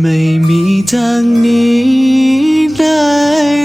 ไม่มีทางหนี้ได้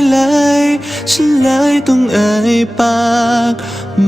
เลย ฉันเลยต้องเอ่ยปาก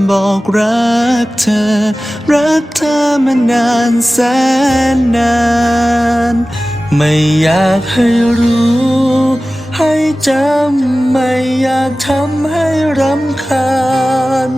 บอกรักเธอ รักเธอมานานแสนนาน ไม่อยากให้รู้ ให้จำไม่อยากทำให้รำคาญ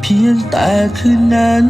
เพียงแต่คืนนั้น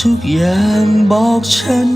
ทุกอย่างบอกฉัน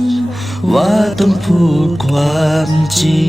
ว่าต้องพูดความจริ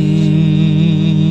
ง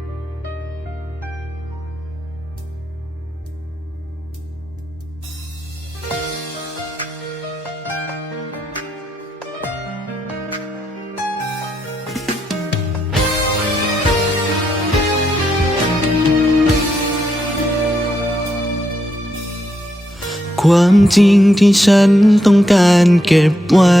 ความจริงที่ฉันต้องการเก็บไว้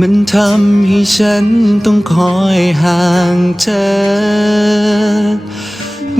มันทำให้ฉันต้องคอยห่างเธอ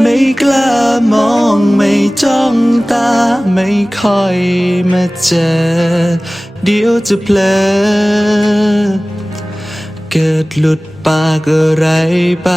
ไม่กล้ามองไม่จ้องตาไม่ค่อยมาเจอ เดี๋ยวจะเพลอเกิดหลุดปากอะไรไป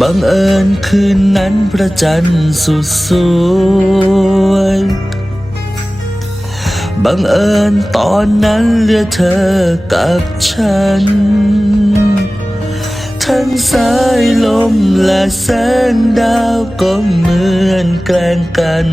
บังเอิญคืนนั้นพระจันทร์สุดสวย บังเอิญตอนนั้นเหลือเธอกับฉัน ทั้งสายลมและแสงดาวก็เหมือนแกล้งกัน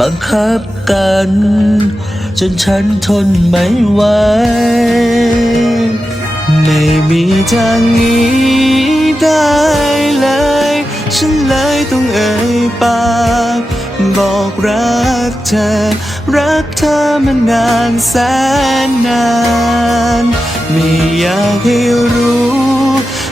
บังคับกัน จนฉันทนไม่ไหว ไม่มีทางหนี้ได้เลย ฉันเลยต้องเอ่ยปากบอกรักเธอ รักเธอมานานแสนนาน ไม่อยากให้รู้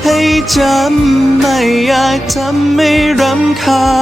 ให้จำไม่อยากทำให้รำคา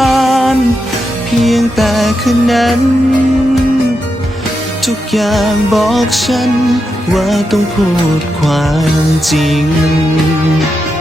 ญ เพียงแต่คืนนั้น ทุกอย่างบอกฉัน ว่าต้องพูดความจริง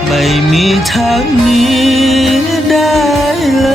ไม่มีทางหนี้ได้เล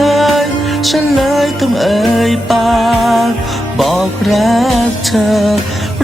ย ฉันเลยต้องเอ่ยปากบอกรักเธอ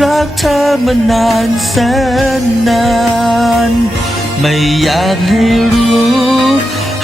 รักเธอมานานแสนนาน ไม่อยากให้รู้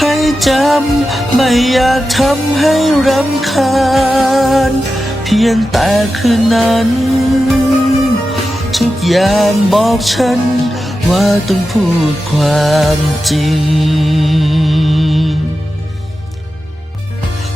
ให้จำ ไม่อยากทำให้รำคาญ พียงแต่คืนนั้น ทุกอย่างบอกฉัน ว่าต้องพูดความจริง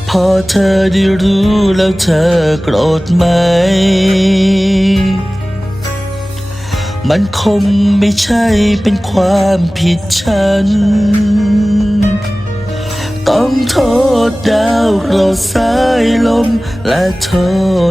พอเธอได้รู้แล้วเธอโกรธไหม มันคงไม่ใช่เป็นความผิดฉัน ต้องโทษดาวโกรธสายลม และโท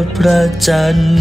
ษพระจันทร์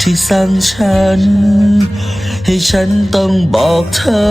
ที่สั่งฉัน ให้ฉันต้องบอกเธอ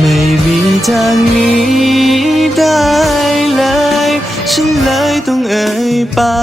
ไม่มีทางหนี้ได้เลย ฉันเลยต้องเอ่ยปา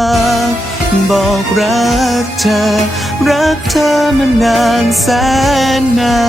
ก บอกรักเธอ รักเธอมานานแสนนา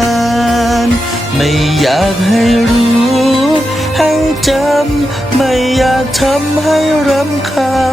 น ไม่อยากให้รู้ ให้จำ ไม่อยากทำให้รำคา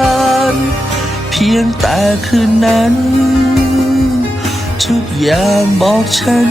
ญ เพียงแต่คืนนั้น ทุกอย่างบอกฉัน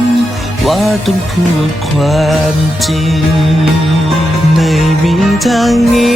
ว่าต้องพูดความจริง ไม่มีทางนี้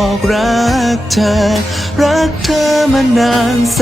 บอกรักเธอ รักเธอมานานแส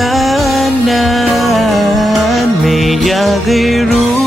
นนาน ไม่อยากให้รู้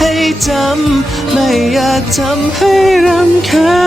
ให้จำ ไม่อยากทำให้รำคา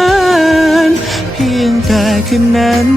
ญ เพียงแต่คืนนั้น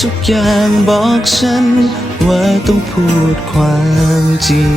ทุกอย่างบอกฉันว่าต้องพูดความจริง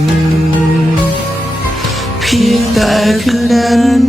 เพียงแต่คืนนั้น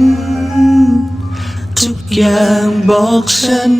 อย่างบอกฉัน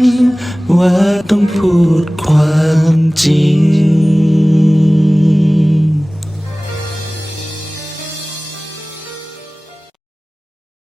ว่าต้องพูดความจริง